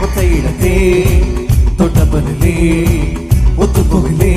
കൊത്തയിടത്തേ തൊട്ടപ്പനലേ ഒത്തുപോകിലേ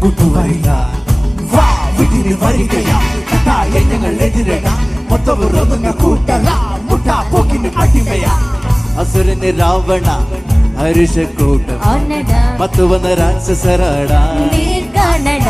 കൂട്ടുവായില്ല വീട്ടിന് വരികയാ. കട്ടായ ഞങ്ങൾ എതിരട. മൊത്തവർ ഒതുങ്ങ കൂട്ടല. മുട്ട പോക്കിന് അടിമയാ. അസുരന് രാവണ ഹരിഷക്കൂട്ടം പത്ത് വന്ന രാക്ഷസരാടാ. കാണട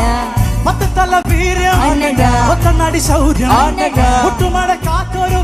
പത്തല വീര്യ അനട. ഒത്തനാടി ശൗര്യം. മുട്ടുമാട ഒട്ടുമട കാത്തൊരു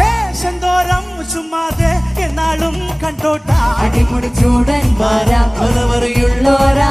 ദേശന്തോരം ചുമ്മാതെ എന്നാളും കണ്ടോട്ട. അടിമുടി ചൂടൻ വരാം. പലവറിയുള്ളോരാ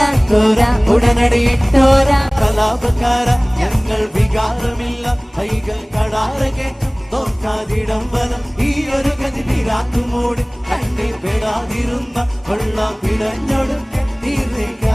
നടപടിയില്ലാത്തോര ഉടനടിയിട്ടോരാ കലാപക്കാര ഞങ്ങൾ വികാരമില്ല. കൈകൾ കടാറ് കേട്ടും തോക്കാതിടം വനം. ഈ ഒരു ഗതി പിരാത്തുമൂടി കണ്ണി പെടാതിരുന്ന കൊള്ള പിടഞ്ഞൊടുക്കെ തീർന്നിക്ക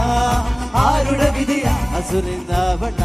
ആരുടെ വിധിയ? അസുരവണ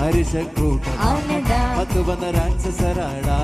ഹരിശക്കൂട്ടം പത്ത് വന്ന രാക്ഷസരാടാ.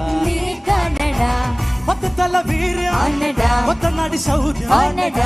പത്ത് തല വീര അനട ഒത്തനാടി ശൗര്യം. അനട.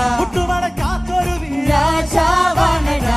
രാജാവാണട.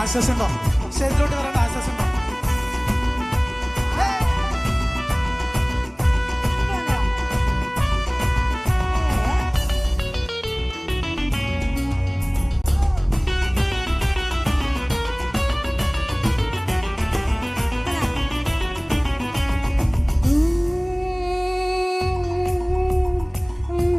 ആശ്വാസം ഉണ്ടോ സ്റ്റേജിലോട്ട് വരേണ്ട ആശ്വാസം ഉണ്ടോ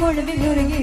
മുഴുവിൽ ഉരുകി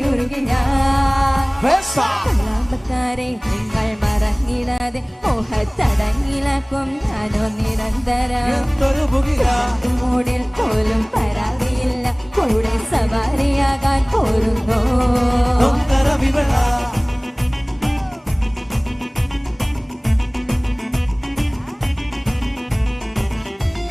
നിങ്ങൾ മറങ്ങിടാതെ മോഹത്തടങ്ങിലാക്കും ഞാനോ നിരന്തരം. മൂടിൽ പോലും പരാതിയില്ല. കൂടെ സവാരിയാകാൻ പോരുന്നോ.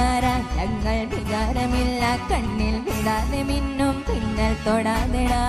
കലാപക്കാര ഞങ്ങൾ വികാരമില്ല കണ്ണിൽ വിടാതെ മിന്നും പിന്നൽ തൊടാതെടാ.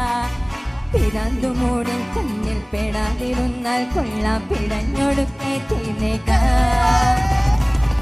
പിതാന്തു മൂടിൽ കണ്ണിൽ പെടാതിരുന്നാൽ കൊള്ള പിടഞ്ഞൊടുക്കെ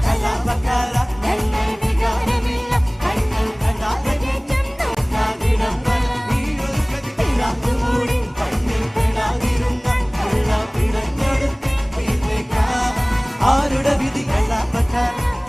കലാപക്കാര ഞങ്ങൾ വികാരമില്ല കണ്ണിൽ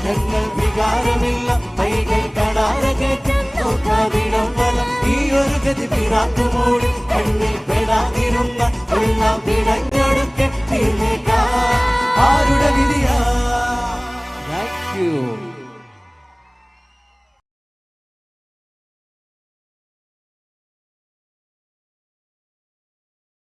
ഞങ്ങൾ വികാരമില്ല കൈകൾ കടാര കയറ്റം നോക്കാതിടം വലം ഈ ഒരു ഗതി പിരാത്തുമൂടി കണ്ണിൽ പെടാതിരുന്ന എല്ലാം തീർന്നേക്കാം